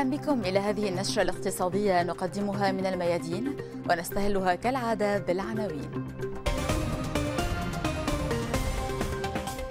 أهلا بكم إلى هذه النشرة الاقتصادية نقدمها من الميادين ونستهلها كالعادة بالعناوين.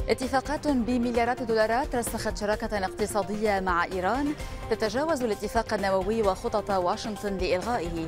اتفاقات بمليارات الدولارات رسخت شراكة اقتصادية مع إيران تتجاوز الاتفاق النووي وخطط واشنطن لإلغائه.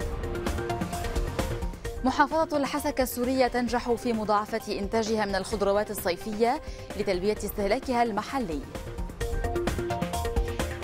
محافظة الحسكة السورية تنجح في مضاعفة إنتاجها من الخضروات الصيفية لتلبية استهلاكها المحلي.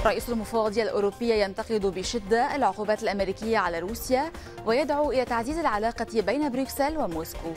رئيس المفوضية الأوروبية ينتقد بشدة العقوبات الأمريكية على روسيا ويدعو إلى تعزيز العلاقة بين بروكسل وموسكو.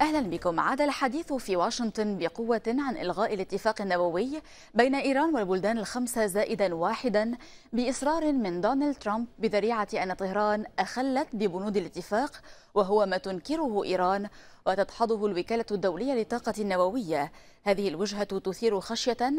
أهلا بكم. عاد الحديث في واشنطن بقوة عن إلغاء الاتفاق النووي بين إيران والبلدان الخمسة زائدا واحدا بإصرار من دونالد ترامب بذريعة أن طهران أخلت ببنود الاتفاق وهو ما تنكره إيران وتدحضه الوكالة الدولية للطاقة النووية. هذه الوجهة تثير خشية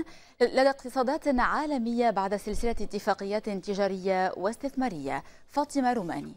لدى اقتصادات عالمية بعد سلسلة اتفاقيات تجارية واستثمارية. فاطمة روماني.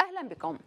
أهلا بكم.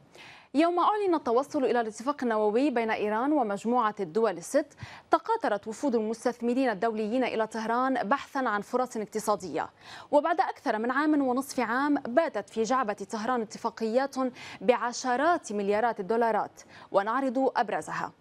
يوم أعلن التوصل إلى الاتفاق النووي بين إيران ومجموعة الدول الست تقاطرت وفود المستثمرين الدوليين إلى طهران بحثا عن فرص اقتصادية. وبعد أكثر من عام ونصف عام باتت في جعبة طهران اتفاقيات بعشرات مليارات الدولارات ونعرض أبرزها.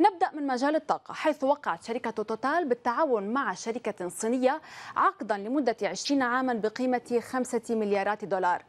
نبدأ من مجال الطاقة حيث وقعت شركة توتال بالتعاون مع شركة صينية عقدا لمدة 20 عاما بقيمة 5 مليارات دولار.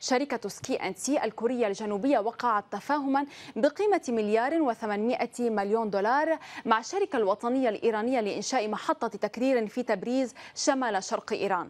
شركة سكي أن سي الكورية الجنوبية وقعت تفاهما بقيمة مليار و800 مليون دولار مع الشركة الوطنية الإيرانية لإنشاء محطة تكرير في تبريز شمال شرق إيران.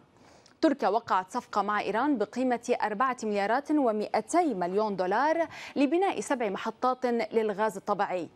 تركيا وقعت صفقة مع إيران بقيمة 4 مليارات و200 مليون دولار لبناء سبع محطات للغاز الطبيعي.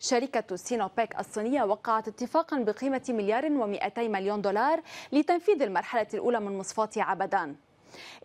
شركة سينوبيك الصينية وقعت اتفاقا بقيمة مليار و200 مليون دولار لتنفيذ المرحلة الأولى من مصفاة عبدان.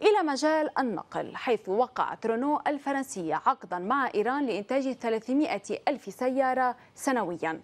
إلى مجال النقل حيث وقعت رونو الفرنسية عقدا مع إيران لإنتاج 300 ألف سيارة سنويا.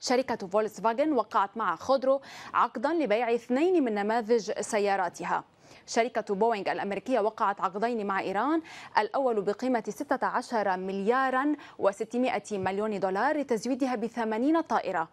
شركة فولكس فاجن وقعت مع خودرو عقدا لبيع اثنين من نماذج سياراتها. شركة بوينغ الأمريكية وقعت عقدين مع إيران الأول بقيمة 16 مليارا و600 مليون دولار لتزويدها بثمانين طائرة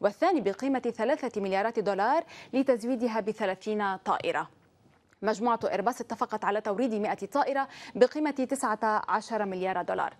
والثاني بقيمة ثلاثة مليارات دولار لتزويدها بثلاثين طائرة. مجموعة إيرباص اتفقت على توريد 100 طائرة بقيمة 19 مليار دولار.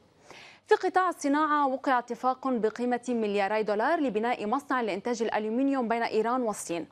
في قطاع الصناعة وقع اتفاق بقيمة ملياري دولار لبناء مصنع لإنتاج الألومنيوم بين إيران والصين.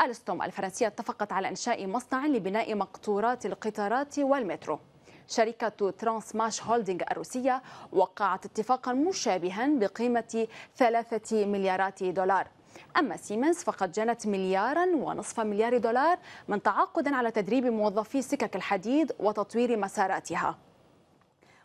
ألستوم الفرنسية اتفقت على إنشاء مصنع لبناء مقطورات القطارات والمترو. شركة ترانس ماش هولدينغ الروسية وقعت اتفاقا مشابها بقيمة ثلاثة مليارات دولار. أما سيمنز فقد جنت مليارا ونصف مليار دولار من تعاقد على تدريب موظفي سكك الحديد وتطوير مساراتها.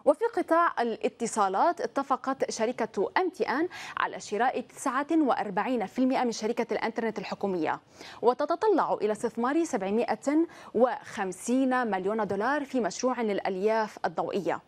وفي قطاع الاتصالات اتفقت شركة ام تي ان على شراء 49% من شركة الإنترنت الحكومية. وتتطلع إلى استثمار 750 مليون دولار في مشروع للألياف الضوئية.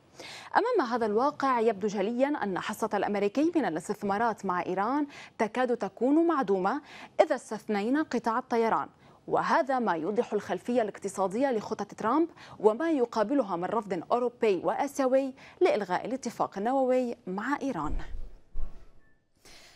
أمام هذا الواقع يبدو جليا أن حصة الأمريكي من الاستثمارات مع إيران تكاد تكون معدومة إذا استثنينا قطاع الطيران وهذا ما يوضح الخلفية الاقتصادية لخطط ترامب وما يقابلها من رفض أوروبي وآسيوي لإلغاء الاتفاق النووي مع إيران.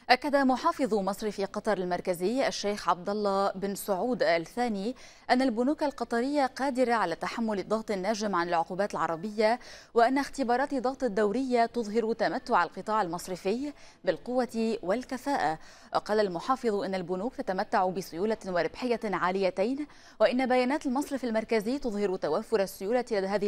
أكد محافظ مصرف قطر المركزي الشيخ عبد الله بن سعود آل ثاني أن البنوك القطرية قادرة على تحمل الضغط الناجم عن العقوبات العربية وأن اختبارات الضغط الدورية تظهر تمتع القطاع المصرفي بالقوة والكفاءة. وقال المحافظ أن البنوك تتمتع بسيولة وربحية عاليتين وإن بيانات المصرف المركزي تظهر توفر السيولة لدى هذه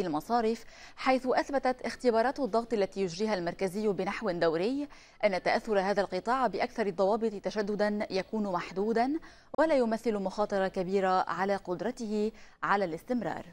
المصارف حيث أثبتت اختبارات الضغط التي يجريها المركزي بنحو دوري أن تأثر هذا القطاع بأكثر الضوابط تشددا يكون محدودا ولا يمثل مخاطرة كبيرة على قدرته على الاستمرار.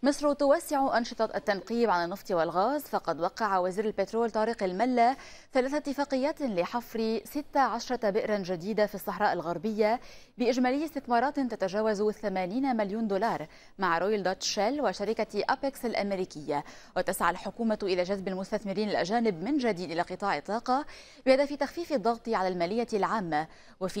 مصر توسع أنشطة التنقيب عن النفط والغاز فقد وقع وزير البترول طارق الملا ثلاث اتفاقيات لحفر 16 بئرا جديدة في الصحراء الغربية بإجمالي استثمارات تتجاوز 80 مليون دولار مع رويال دوتش شيل وشركة أبيكس الأمريكية. وتسعى الحكومة إلى جذب المستثمرين الأجانب من جديد إلى قطاع الطاقة بهدف تخفيف الضغط على المالية العامة. وفي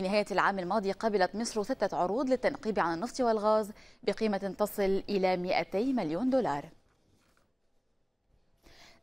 نهاية العام الماضي قبلت مصر ستة عروض للتنقيب عن النفط والغاز بقيمة تصل إلى 200 مليون دولار.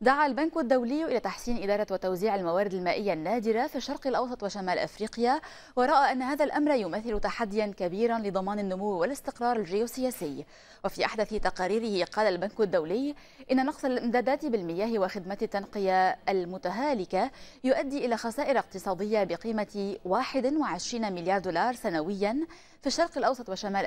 دعا البنك الدولي إلى تحسين إدارة وتوزيع الموارد المائية النادرة في الشرق الأوسط وشمال أفريقيا ورأى أن هذا الأمر يمثل تحديا كبيرا لضمان النمو والاستقرار الجيوسياسي. وفي أحدث تقاريره قال البنك الدولي إن نقص الإمدادات بالمياه وخدمات التنقية المتهالكة يؤدي إلى خسائر اقتصادية بقيمة 21 مليار دولار سنويا في الشرق الأوسط وشمال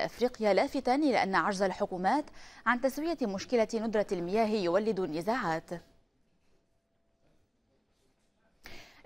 أفريقيا لافتا إلى أن عجز الحكومات عن تسوية مشكلة ندرة المياه يولد النزاعات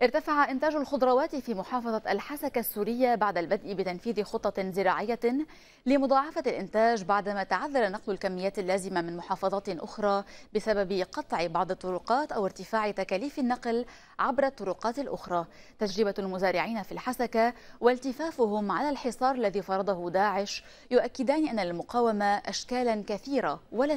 ارتفع إنتاج الخضروات في محافظة الحسكة السورية بعد البدء بتنفيذ خطة زراعية لمضاعفة الإنتاج بعدما تعذر نقل الكميات اللازمة من محافظات أخرى بسبب قطع بعض الطرقات أو ارتفاع تكاليف النقل عبر الطرقات الأخرى. تجربة المزارعين في الحسكة والتفافهم على الحصار الذي فرضه داعش يؤكدان أن المقاومة أشكالا كثيرة ولا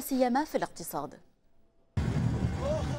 سيما في الاقتصاد.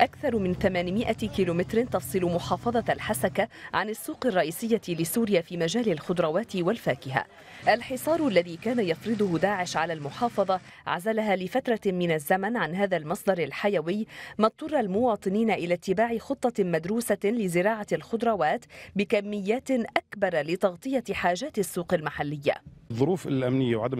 أكثر من 800 كيلومتر تفصل محافظة الحسكة عن السوق الرئيسية لسوريا في مجال الخضروات والفاكهة. الحصار الذي كان يفرضه داعش على المحافظة عزلها لفترة من الزمن عن هذا المصدر الحيوي ما اضطر المواطنين إلى اتباع خطة مدروسة لزراعة الخضروات بكميات أكبر لتغطية حاجات السوق المحلية. الظروف الأمنية وعدم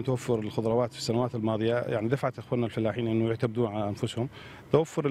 توفر الخضروات في السنوات الماضية يعني دفعت إخواننا الفلاحين إنه يعتمدون على أنفسهم. توفر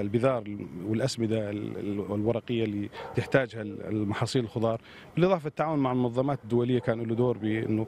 البذار والأسمدة الورقية اللي تحتاجها المحاصيل الخضار. بالإضافة التعاون مع المنظمات الدولية كان له دور بانه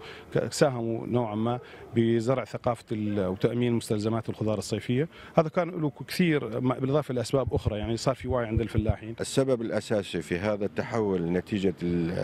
ساهموا نوعا ما بزرع ثقافة وتأمين مستلزمات الخضار الصيفية. هذا كان له كثير بالإضافة لاسباب أخرى يعني صار في وعي عند الفلاحين. السبب الأساسي في هذا التحول نتيجة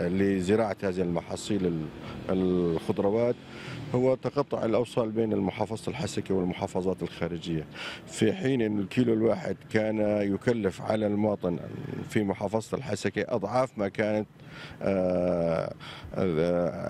لزراعة هذه المحاصيل الخضروات هو تقطع الأوصال بين المحافظة الحسكة والمحافظات الخارجية. في حين أن الكيلو الواحد كان يكلف على المواطن في محافظة الحسكة أضعاف ما كانت آه،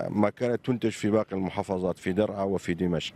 ما كانت تنتج في باقي المحافظات في درعا وفي دمشق.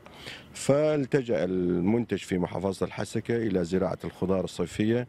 فالتجأ المنتج في محافظة الحسكة إلى زراعة الخضار الصيفية.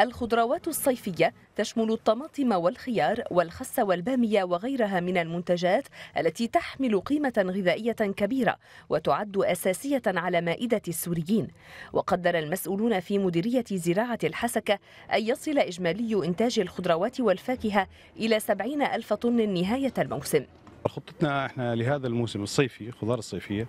الخضروات الصيفية تشمل الطماطم والخيار والخس والبامية وغيرها من المنتجات التي تحمل قيمة غذائية كبيرة وتعد أساسية على مائدة السوريين. وقدر المسؤولون في مديرية زراعة الحسكة أن يصل إجمالي إنتاج الخضروات والفاكهة إلى 70 ألف طن نهاية الموسم. خطتنا إحنا لهذا الموسم الصيفي خضار الصيفية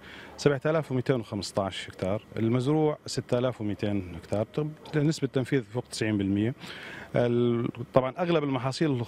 7215 هكتار المزروع 6200 هكتار نسبة تنفيذ فوق 90% طبعا أغلب المحاصيل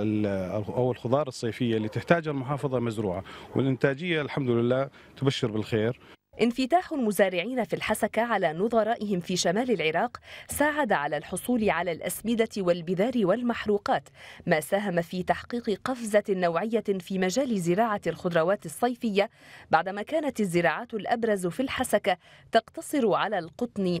أو الخضار الصيفية اللي تحتاجها المحافظة مزروعة والإنتاجية الحمد لله تبشر بالخير. انفتاح المزارعين في الحسكة على نظرائهم في شمال العراق ساعد على الحصول على الأسمدة والبذار والمحروقات ما ساهم في تحقيق قفزة نوعية في مجال زراعة الخضروات الصيفية بعدما كانت الزراعات الأبرز في الحسكة تقتصر على القطن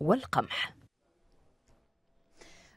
والقمح.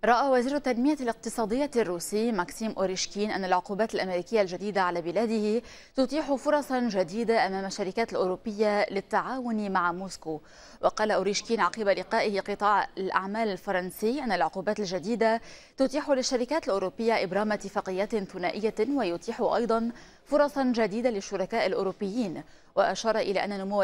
رأى وزير التنمية الاقتصادية الروسي ماكسيم أوريشكين أن العقوبات الأمريكية الجديدة على بلاده تتيح فرصا جديدة أمام الشركات الأوروبية للتعاون مع موسكو. وقال أوريشكين عقب لقائه قطاع الأعمال الفرنسي أن العقوبات الجديدة تتيح للشركات الأوروبية إبرام اتفاقيات ثنائية ويتيح أيضا فرصا جديدة للشركاء الأوروبيين وأشار إلى أن نمو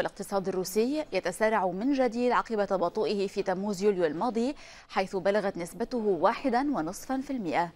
الاقتصاد الروسي يتسارع من جديد عقب تباطؤه في تموز يوليو الماضي حيث بلغت نسبته واحدا ونصفا في المئة.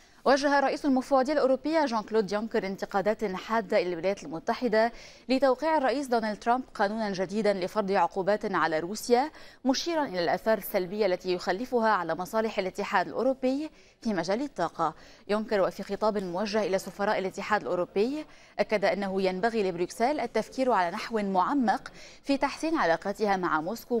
وجه رئيس المفوضية الأوروبية جان كلود يونكر انتقادات حادة إلى الولايات المتحدة لتوقيع الرئيس دونالد ترامب قانونا جديدا لفرض عقوبات على روسيا مشيرا إلى الآثار السلبية التي يخلفها على مصالح الاتحاد الأوروبي في مجال الطاقة. يونكر وفي خطاب موجه إلى سفراء الاتحاد الأوروبي أكد أنه ينبغي لبروكسل التفكير على نحو معمق في تحسين علاقاتها مع موسكو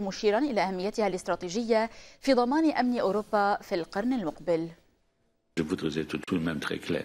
مشيرا إلى أهميتها الاستراتيجية في ضمان أمن أوروبا في القرن المقبل.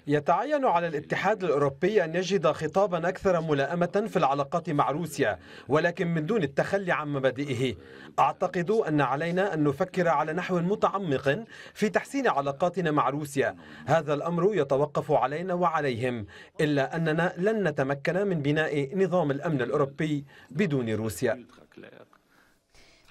يتعين على الاتحاد الأوروبي أن يجد خطابا أكثر ملائمة في العلاقات مع روسيا ولكن من دون التخلي عن مبادئه. أعتقد أن علينا أن نفكر على نحو متعمق في تحسين علاقاتنا مع روسيا. هذا الأمر يتوقف علينا وعليهم إلا أننا لن نتمكن من بناء نظام الأمن الأوروبي بدون روسيا.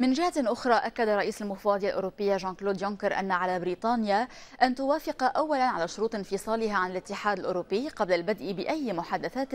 من جهة أخرى أكد رئيس المفوضية الأوروبية جان كلود يونكر أن على بريطانيا أن توافق أولا على شروط انفصالها عن الاتحاد الأوروبي قبل البدء بأي محادثات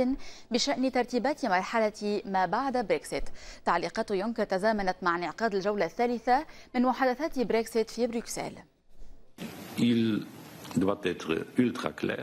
بشأن ترتيبات مرحلة ما بعد بريكسيت. تعليقات يونكر تزامنت مع انعقاد الجولة الثالثة من محادثات بريكسيت في بروكسل.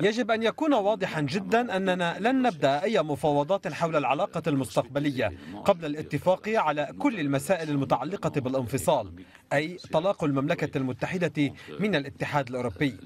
يجب أن يكون واضحا جدا أننا لن نبدأ أي مفاوضات حول العلاقة المستقبلية قبل الاتفاق على كل المسائل المتعلقة بالانفصال أي طلاق المملكة المتحدة من الاتحاد الأوروبي.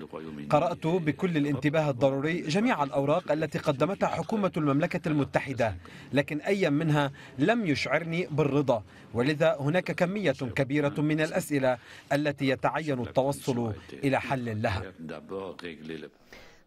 قرأت بكل الانتباه الضروري جميع الأوراق التي قدمتها حكومة المملكة المتحدة لكن أي منها لم يشعرني بالرضا. ولذا هناك كمية كبيرة من الأسئلة التي يتعين التوصل إلى حل لها.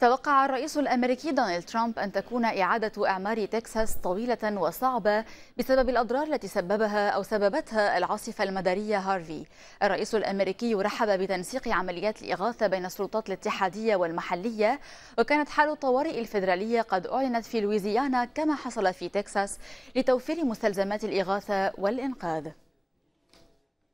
توقع الرئيس الأمريكي دونالد ترامب أن تكون إعادة إعمار تكساس طويلة وصعبة بسبب الأضرار التي سببها أو سببتها العاصفة المدارية هارفي. الرئيس الأمريكي رحب بتنسيق عمليات الإغاثة بين السلطات الاتحادية والمحلية وكانت حاله الطوارئ الفيدرالية قد أعلنت في لويزيانا كما حصل في تكساس لتوفير مستلزمات الإغاثة والإنقاذ.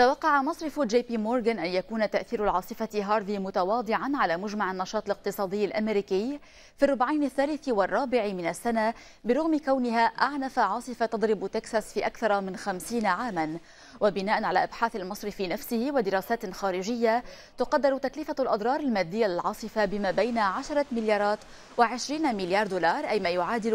توقع مصرف جي بي مورغان أن يكون تأثير العاصفة هارفي متواضعا على مجمع النشاط الاقتصادي الأمريكي في الربعين الثالث والرابع من السنة برغم كونها أعنف عاصفة تضرب تكساس في أكثر من خمسين عاما. وبناء على أبحاث المصرف نفسه ودراسات خارجية تقدر تكلفة الأضرار المادية للعاصفة بما بين 10 مليارات و20 مليار دولار أي ما يعادل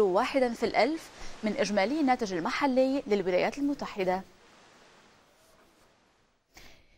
واحدا في الألف من إجمالي الناتج المحلي للولايات المتحدة.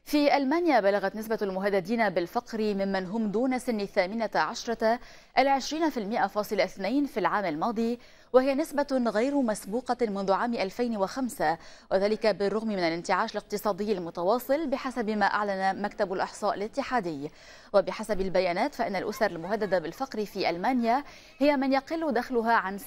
في ألمانيا بلغت نسبة المهددين بالفقر ممن هم دون سن الثامنة عشرة العشرين في المئة فاصل اثنين في العام الماضي وهي نسبة غير مسبوقة منذ عام 2005 وذلك بالرغم من الانتعاش الاقتصادي المتواصل بحسب ما أعلن مكتب الإحصاء الاتحادي. وبحسب البيانات فإن الأسر المهددة بالفقر في ألمانيا هي من يقل دخلها عن 60%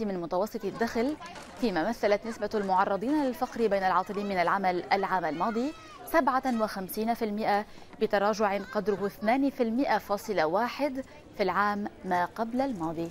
من متوسط الدخل فيما مثلت نسبة المعرضين للفقر بين العاطلين من العمل العام الماضي. 57% بتراجع قدره 2% فاصل واحد في العام ما قبل الماضي.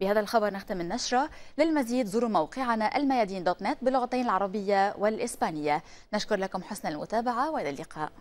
بهذا الخبر نختم النشرة. للمزيد زوروا موقعنا الميادين دوت نت باللغتين العربية والإسبانية. نشكر لكم حسن المتابعة وإلى اللقاء.